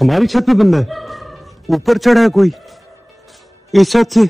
हमारी छत पे बंदा है। ऊपर चढ़ा है कोई। इस छत से।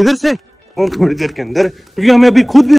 इधर से। और थोड़ी देर के अंदर क्योंकि हमें अभी खुद भी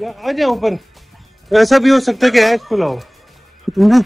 या आ जाए ऊपर। ऐसा भी हो सकता है कि ऐश खुला हो। तुमने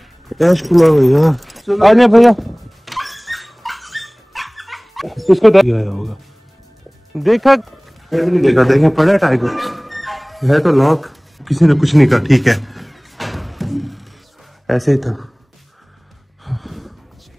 ऐश खुला हो यार आ जाए भैया। इसको होगा। देखा। नहीं देखा देखे पड़ा टाइगर है तो लॉक किसी ने कुछ नहीं कहा ठीक है। ऐसे ही था।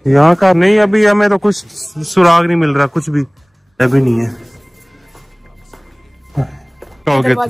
यहाँ का नहीं अभी हमें तो कुछ सुराग नहीं मिल रहा कुछ भी अभी नहीं है। हो देखो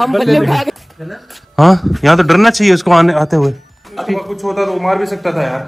हम के हाँ यहाँ तो डरना चाहिए उसको आने आते हुए। कुछ होता तो मार भी सकता था यार।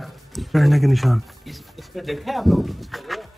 डरने के निशान।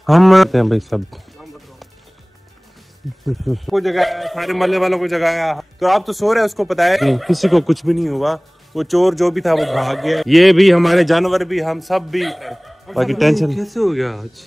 हम आते हैं भाई सब। को जगाया सारे मल्ले वालों को जगाया तो आप तो सो रहे हैं उसको पता है। किसी को कुछ भी नहीं हुआ। वो चोर जो भी था वो भाग गया। ये भी हमारे जानवर भी हम सब भी। बाकी टेंशन कैसे हो गया आज?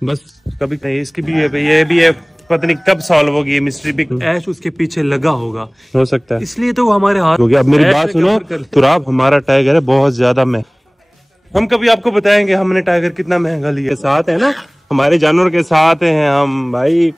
बस कभी नहीं इसकी भी है भाई, ये भी है। पता नहीं कब सॉल्व होगी ये मिस्ट्री भी। ऐश उसके पीछे लगा होगा। हो सकता है। इसलिए तो वो हमारे हाथ हो गया अब मेरी बात सुनो तुराब हमारा टाइगर है बहुत ज़्यादा महँगा हम कभी आपको बताएँगे हमने टाइगर कितना महँगा लिया। साथ है ना? हमारे जानवर के साथ हैं हम भाई।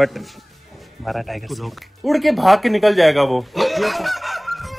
बट हमारा टाइगर उड़ के भाग के निकल जाएगा वो।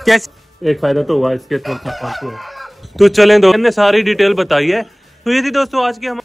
कैसे? एक फ़ायदा तो हुआ इसके तो चले चलें दो। सारी डिटेल बताई है। तो ये थी दोस्तों आज के हम